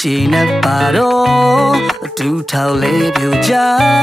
ချီနဲ့ပါတော့ဒူထောက်လေးပြူကြ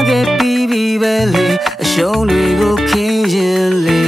ခဲ့ပြီးပြီပဲလေအရှုံးတွေကိုခင်းရင်လေ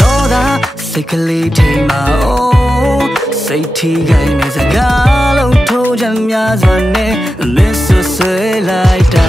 တော့သာစိတ်ကလေးထိန်ပါအောင်စိတ်ထိခိုင်နေစကားလုံးထိုးချမ်းများစွာနဲ့လစ်ဆွဆွဲလိုက်တာ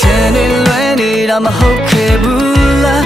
ထင်နေလွဲနေတာမဟုတ်ခဲ့ဘူးလား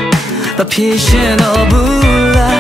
မဖြေရှင်းတော့ဘူးလား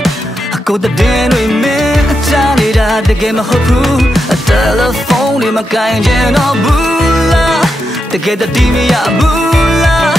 အကိုတဲ့တွေမင်းအချနေတာတကယ်မဟုတ်ဘူးအ တယ်လီဖုန်းတွေမကင်ချင်တော့ဘူးလားတကယ်တည်းမရဘူးလား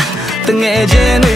တငယ်ချင်းတွေ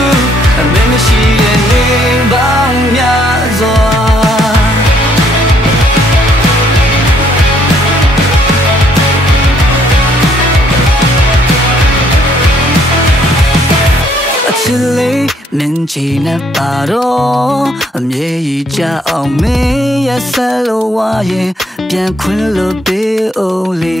ချစ်လေးမင်းချီနဲ့ပါတော့အမြဲကြီးကြအောင်မင်းရဲ့ဆက်လို့ဝါရင်ပြန်ခွင့်လို့ပေးအောင်လေ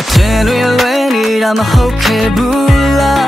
အထင်တွေလွဲနေတာမဟုတ်ခဲ့ဘူးလား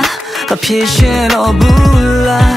အဖြေရှင်းတော့ဘူးလား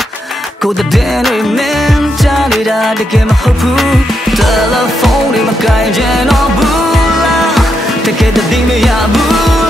ကိုယ်တဲ့တွေမင်းချနေတာတကယ်မဟုတ်ဘူးတယ်လီဖုန်းတွေမကင်ချင်တော့ဘူးလားတကယ်တည်းမရဘူး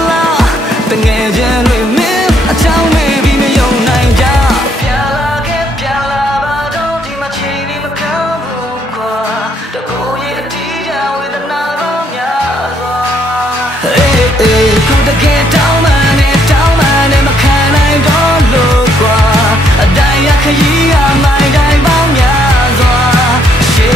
အေးအေးကိုတကယ်တောင်း